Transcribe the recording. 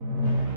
you